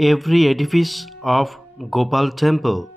Every edifice of Gopal Temple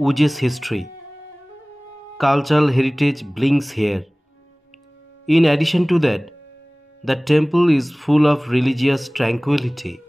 oozes history. Cultural heritage blinks here. In addition to that, the temple is full of religious tranquility.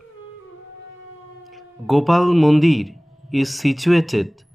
Gopal Mandir is situated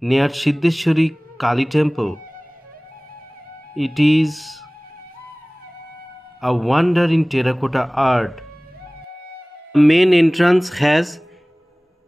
near Siddheshwari Kali temple. It is a wonder in terracotta art. Main entrance has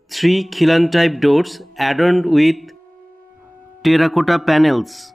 three khilan type doors adorned with terracotta panels.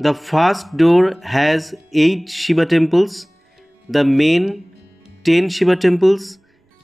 The first door has eight Shiva temples, the main 10 Shiva temples,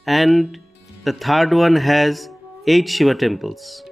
and the third one has eight Shiva temples.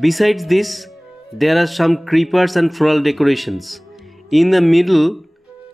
Besides this, there are some creepers and floral decorations. In the middle,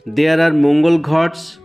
there are Mongol gods,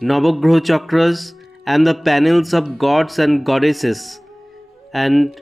Navagraha chakras, and the panels of gods and goddesses. And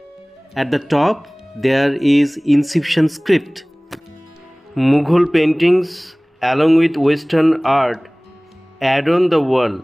at the top, there is inscription script. Mughal paintings, along with Western art, adorn the wall.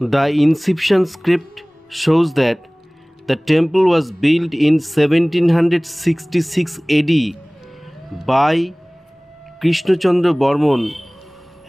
The inscription script shows that the temple was built in 1766 AD by Krishnachandra Barman,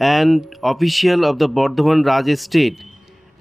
an official of the Bardhaman Raj estate,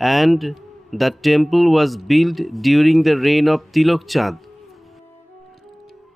and the temple was built during the reign of Tilok Chand.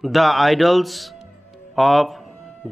The idols of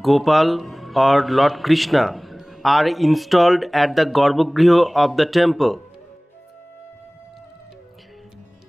Gopal or Lord Krishna are installed at the Garbhagriha of the temple.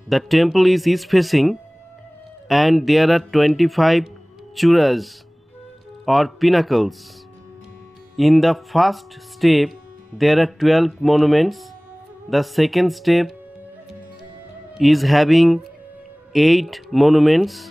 The temple is east facing and there are 25 churas or pinnacles. In the first step, there are 12 monuments. The second step is having 8 monuments,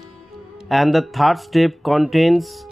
and the third step contains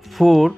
4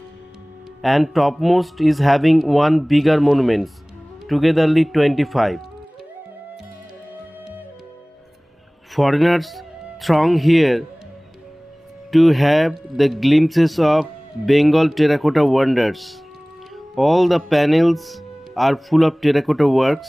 and topmost is having one bigger monuments togetherly 25 foreigners throng here to have the glimpses of bengal terracotta wonders. All the panels are full of terracotta works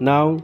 now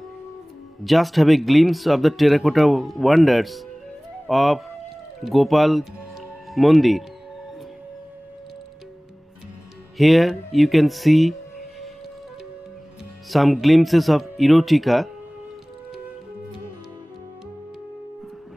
just have a glimpse of the terracotta wonders of gopal mandir here you can see some glimpses of erotica.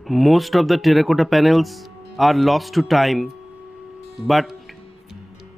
Most of the terracotta panels are lost to time, but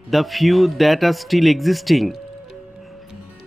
the few that are still existing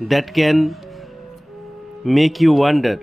that can make you wonder.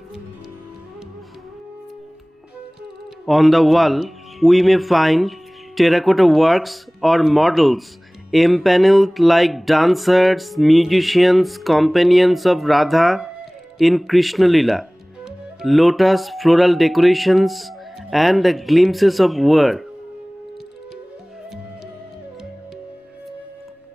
On the wall, we may find terracotta works or models empaneled like dancers, musicians, companions of Radha in Krishna Lila, lotus floral decorations, and the glimpses of war.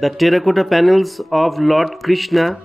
The terracotta panels of Lord Krishna,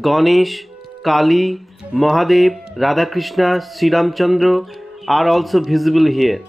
Ganesh, Kali, Mahadev, Radha Krishna, Sri Ramchandra are also visible here.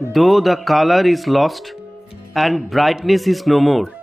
Though the color is lost and brightness is no more,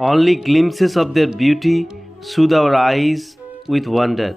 only glimpses of their beauty soothe our eyes with wonder.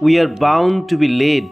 We are bound to be led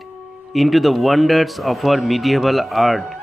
into the wonders of our medieval art.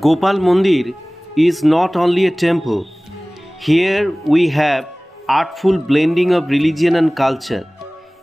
Gopal Mandir is not only a temple. Here we have artful blending of religion and culture.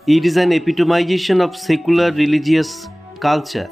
It is an epitomization of secular religious culture.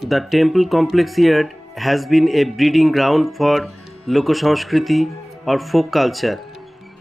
The temple complex here has been a breeding ground for Lokosanskriti or folk culture.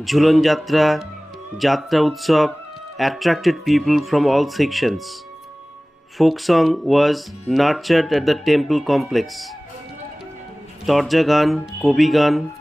Jhulan Jatra, Jatra Utsav, attracted people from all sections. Folk song was nurtured at the temple complex. Torja gan, Kobi gan,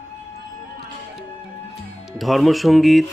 Dharma Sangit,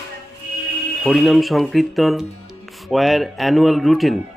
Harinam Sankirtan were annual routine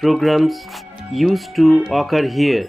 programs used to occur here.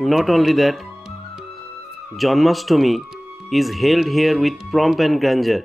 Not only that, Janmashtami is held here with pomp and grandeur.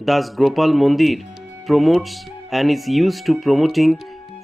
Thus, Gopal Mandir promotes and is used to promoting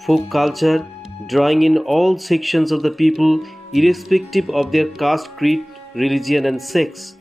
folk culture, drawing in all sections of the people, irrespective of their caste, creed, religion, and sex.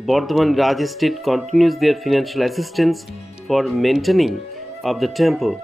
Bardhaman Raj State continues their financial assistance for maintaining of the temple,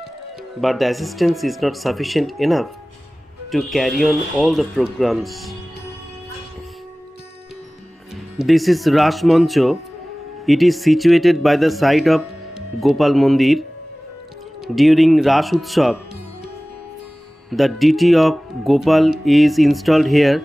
but the assistance is not sufficient enough to carry on all the programs. This is Ras Mancha it is situated by the side of Gopal Mandir during Ras Utsav the deity of Gopal is install here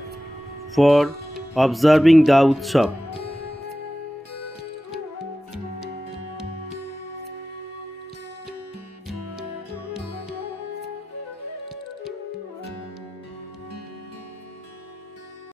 for observing the utsav